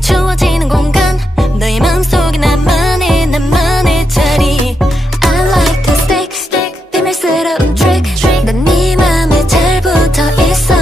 내게 주어지는 공간. 너의 마음속에 나만의 나만의 자리. I like to stick stick 비밀스러운 trick trick. 난네 맘에 잘 붙어있어.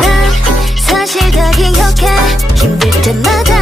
난 사실 다 기억해. 힘들 때마다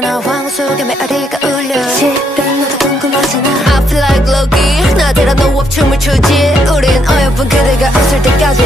궁금하잖아. 황후 속에 메아리가 울려. 실은 너도 궁금하잖아. I feel like Loki 나대라 노업 춤을 추지. 우린 어여쁜 그대가 웃을 때까지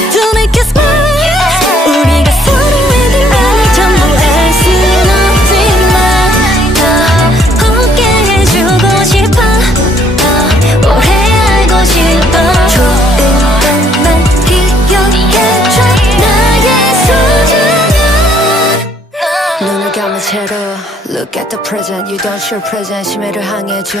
Look at the present You don't show present 심해를 항해 중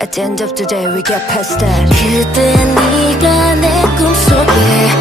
At the end of the day we get past that 그때 네가 내 꿈속에 달을 그려